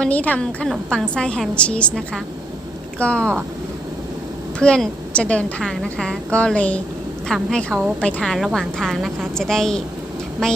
วันนี้ทำขนมปังไส้แฮมชีสนะคะ ก็เพื่อนจะเดินทางนะคะ ก็เลยทำให้เขาไปทานระหว่างทางนะคะ จะได้ไม่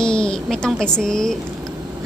ไม่ต้องไปซื้อ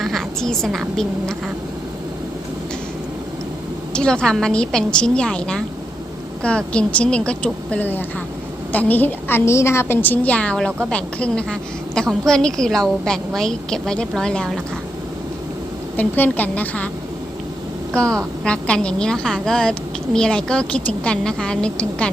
อาหารที่สนามบินนะคะ ที่เราทำอันนี้เป็นชิ้นใหญ่นะ ก็กินชิ้นหนึ่งก็จุกไปเลยอะค่ะ แต่นี้อันนี้นะคะเป็นชิ้นยาวเราก็แบ่งครึ่งนะคะ แต่ของเพื่อนนี่คือเราแบ่งไว้เก็บไว้เรียบร้อยแล้วล่ะค่ะเป็นเพื่อนกันนะคะ ก็รักกันอย่างนี้ละค่ะ ก็มีอะไรก็คิดถึงกันนะคะ นึกถึงกัน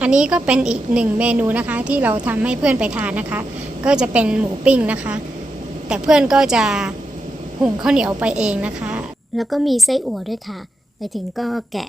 อันนี้ก็เป็นอีกหนึ่งเมนูนะคะ ที่เราทำให้เพื่อนไปทานนะคะ ก็จะเป็นหมูปิ้งนะคะ แต่เพื่อนก็จะหุงข้าวเหนียวไปเองนะคะ แล้วก็มีไส้อั่วด้วยค่ะ ไปถึงก็แกะ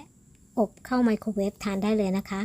อบเข้าไมโครเวฟทานได้เลยนะคะ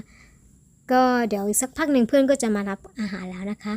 ก็เดี๋ยวสักพักหนึ่งเพื่อนก็จะมารับอาหารแล้วนะคะ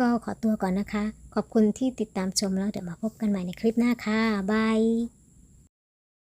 ก็ขอตัวก่อนนะคะ ขอบคุณที่ติดตามชมแล้วเดี๋ยวมาพบกันใหม่ในคลิปหน้าค่ะบาย